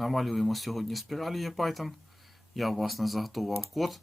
намалюємо сьогодні спіралі є Python. Я власне заготував код.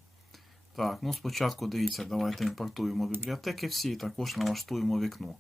Так, ну спочатку дивіться, давайте імпортуємо бібліотеки всі і також налаштуємо вікно.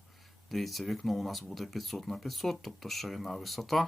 Дивіться, вікно у нас буде 500 на 500, тобто ширина висота.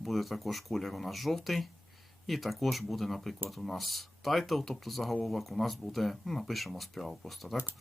Буде також колір у нас жовтий. І також буде, наприклад, у нас title, тобто заголовок, у нас буде, ну, напишемо спірал просто, так?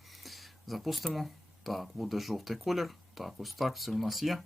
Запустимо. Так, буде жовтий колір. Так, ось так це у нас є.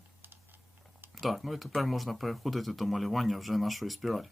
Так, ну і тепер можна переходити до малювання вже нашої спіралі.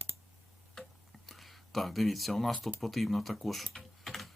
Так, дивіться, у нас тут потрібно також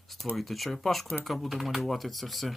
створити черепашку, яка буде малювати це все.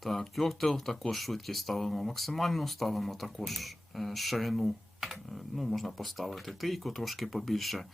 Так, Turtle, також швидкість ставимо максимальну, ставимо також е, ширину, е, ну, можна поставити трійку трошки побільше.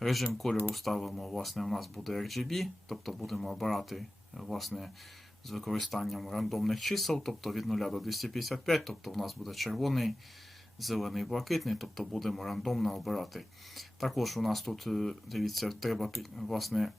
Режим кольору ставимо, власне, у нас буде RGB, тобто будемо обирати е, власне, з використанням рандомних чисел, тобто від 0 до 255, тобто у нас буде червоний, зелений, блакитний, тобто будемо рандомно обирати. Також у нас тут, е, дивіться, треба власне.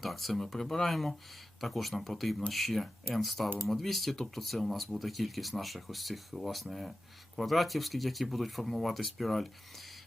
Так, це ми прибираємо. Також нам потрібно ще n ставимо 200, тобто це у нас буде кількість наших ось цих власне, квадратів, які будуть формувати спіраль,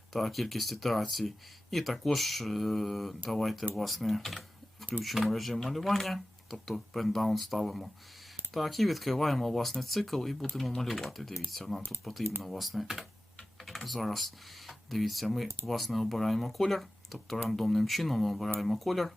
та кількість ітерацій. І також е, давайте власне, включимо режим малювання, тобто pen down ставимо. Так, і відкриваємо власне цикл і будемо малювати. Дивіться, нам тут потрібно власне, зараз. Дивіться, ми власне обираємо колір, тобто рандомним чином ми обираємо колір.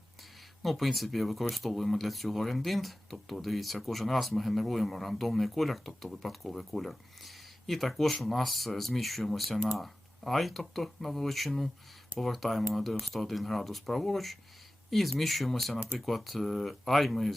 Ну, в принципі, використовуємо для цього randint, тобто, дивіться, кожен раз ми генеруємо рандомний колір, тобто випадковий колір. І також у нас е, зміщуємося на I, тобто на величину, повертаємо на 91 градус праворуч. І зміщуємося, наприклад, е, I ми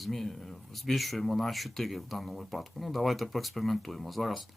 збільшуємо на 4 в даному випадку. Ну, давайте поекспериментуємо. Зараз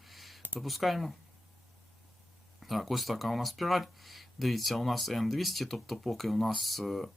запускаємо. Так, ось така у нас спіраль. Дивіться, у нас N200, тобто поки у нас е,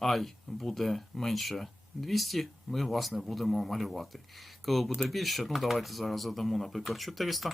I буде менше 200, ми, власне, будемо малювати. Коли буде більше, ну давайте зараз задамо, наприклад, 400.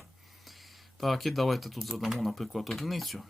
Так, і давайте тут задамо, наприклад, одиницю.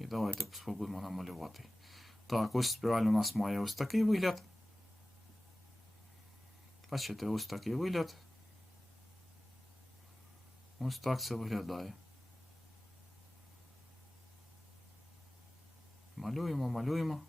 І давайте спробуємо намалювати. Так, ось спіраль у нас має ось такий вигляд. Бачите, ось такий вигляд. Ось так це виглядає. Малюємо, малюємо.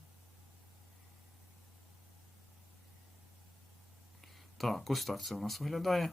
Так, ось так це у нас виглядає.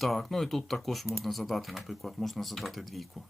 Так, ну і тут також можна задати, наприклад, можна задати двійку.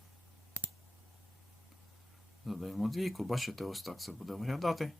Задаємо двійку, бачите, ось так це буде виглядати.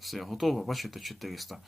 Все, готово, бачите, 400.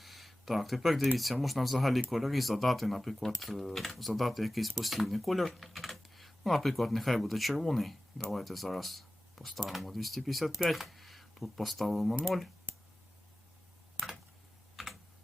Так, тепер дивіться, можна взагалі кольори задати, наприклад, е, задати якийсь постійний колір. Ну, наприклад, нехай буде червоний. Давайте зараз поставимо 255. Тут поставимо 0.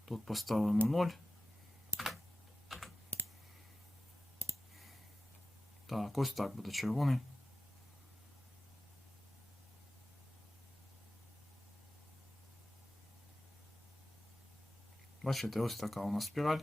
Тут поставимо 0. Так, ось так буде червоний. Бачите, ось така у нас спіраль.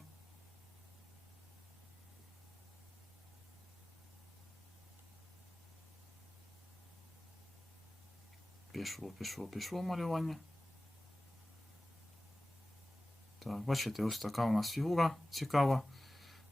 Пішло, пішло, пішло малювання. Так, бачите, ось така у нас фігура цікава.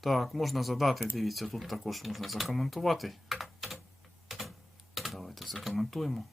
Так, можна задати, дивіться, тут також можна закоментувати. Давайте закоментуємо.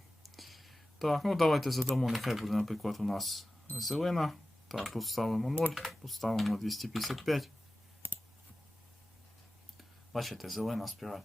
Так, ну давайте задамо, нехай буде, наприклад, у нас зелена. Так, тут ставимо 0, тут ставимо 255. Бачите, зелена спіраль.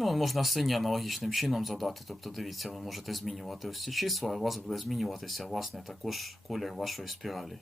Ну, можна сині аналогічним чином задати. Тобто, дивіться, ви можете змінювати ось ці числа, а у вас буде змінюватися, власне, також колір вашої спіралі.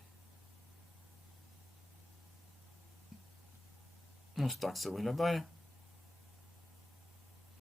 Ось так це виглядає.